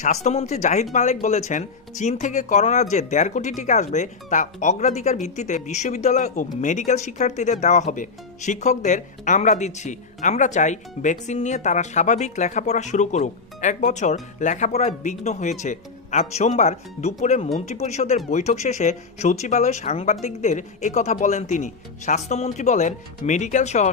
স্বাস্থ্যমন্ত্রী জাহিদ মালিক বলেছেন, চীন থেকে করোনার যে দেড় কোটি টিকা আসবে, তা অগ্রাধিকার ভিত্তিতে বিশ্ববিদ্যালয় ও মেডিকেল শিক্ষার্থীদের দেওয়া হবে। শিক্ষকদের আমরা দিচ্ছি। আমরা চাই ভ্যাকসিন নিয়ে তারা স্বাভাবিক লেখাপড়া শুরু করুক। এক বছর লেখাপড়ায় বিঘ্ন হয়েছে। আজ সোমবার দুপুরে মন্ত্রিপরিষদের বৈঠক শেষে সচিবালয়ে সাংবাদিকদের কথা বলেন তিনি। স্বাস্থ্যমন্ত্রী বলেন, মেডিকেল সহ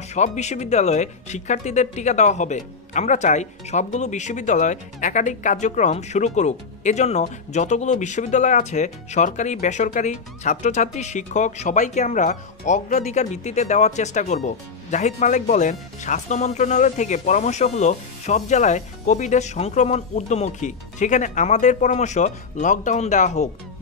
সব বিশ্ববিদ্যালয়ে শিক্ষার্থীদের টিকা দেওয়া হবে। আমরা চাই সবগুলো বিশ্ববিদ্যালয় একাধিক কার্যক্রম শুরু করুক। এজন্য যতগুলো বিশ্ববিদ্যালয় আছে, সরকারি, বেসরকারি, ছাত্রছাত্রী, শিক্ষক, সবাইকে আমরা অগ্রাধিকার ভিত্তিতে দেওয়ার চেষ্টা করব। জাহিদ মালিক বলেন, স্বাস্থ্য মন্ত্রণালয় থেকে পরামর্শ হলো, সব জেলায় কোভিডের সংক্রমণ ঊর্ধ্বমুখী। সেখানে আমাদের পরামর্শ লকডাউন দেওয়া হোক,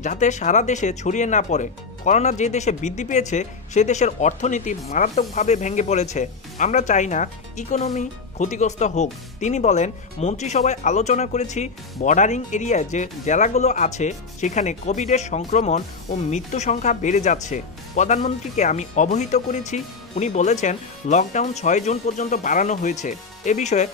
যাতে সারা দেশে ছড়িয়ে না পড়ে। করোনা যে দেশে বৃদ্ধি পেয়েছে, সে দেশের অর্থনীতি মারাত্মকভাবে ভেঙে পড়েছে। আমরা চাই না, ইকোনমি ক্ষতিগ্রস্ত হোক। তিনি বলেন, মন্ত্রিসভায় আলোচনা করেছি, বর্ডারিং এরিয়ায় যে জেলাগুলো আছে, সেখানে কোভিডের সংক্রমণ ও মৃত্যু সংখ্যা বেড়ে যাচ্ছে। প্রধানমন্ত্রীকে আমি অবহিত করেছি। উনি বলেছেন, লকডাউন ছয় জুন পর্যন্ত বাড়ানো হয়েছে। এ বিষয়ে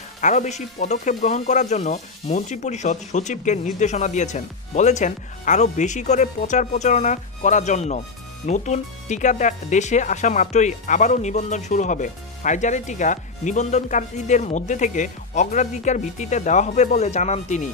আরও বেশি পদক্ষেপ গ্রহণ করার জন্য মন্ত্রিপরিষদ সচিবকে নির্দেশনা দিয়েছেন। বলেছেন, আরও বেশি করে প্রচার প্রচারণা করার জন্য। নতুন টিকা দেশে আসা মাত্রই আবারও নিবন্ধন শুরু হবে। ফাইজারের টিকা নিবন্ধনকারীদের মধ্যে থেকে অগ্রাধিকার ভিত্তিতে দেওয়া হবে বলে জানান তিনি।